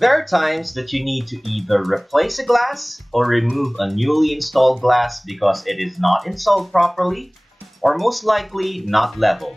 There are times that you need to either replace a glass or remove a newly installed glass because it is not installed properly or most likely not level.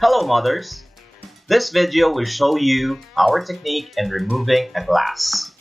Hello mothers! This video will show you our technique in removing a glass.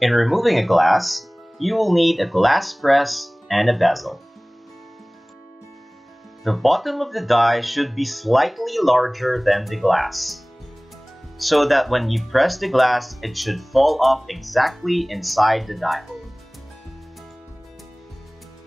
In removing a glass, you will need a glass press and a bezel. The bottom of the die should be slightly larger than the glass, so that when you press the glass, it should fall off exactly inside the die hole.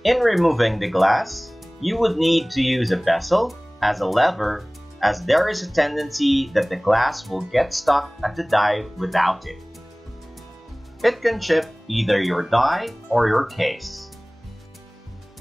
In removing the glass, you would need to use a bezel as a lever as there is a tendency that the glass will get stuck at the die without it. It can chip either your die or your case.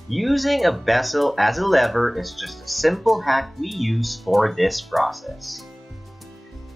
Using a bezel as a lever is just a simple hack we use for this process.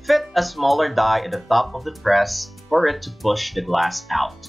Fit a smaller die at the top of the press for it to push the glass out.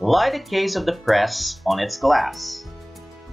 Lie the case of the press on its glass.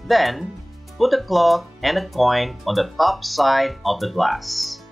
Then, put a cloth and a coin on the top side of the glass.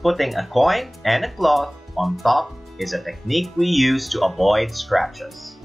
Putting a coin and a cloth on top is a technique we use to avoid scratches.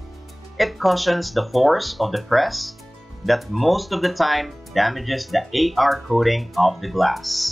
It cushions the force of the press that most of the time damages the AR coating of the glass.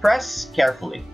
Press carefully.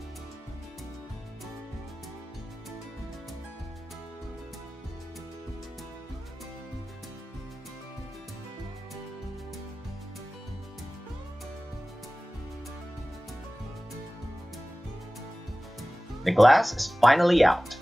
The glass is finally out.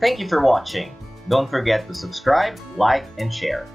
Thank you for watching. Don't forget to subscribe, like, and share.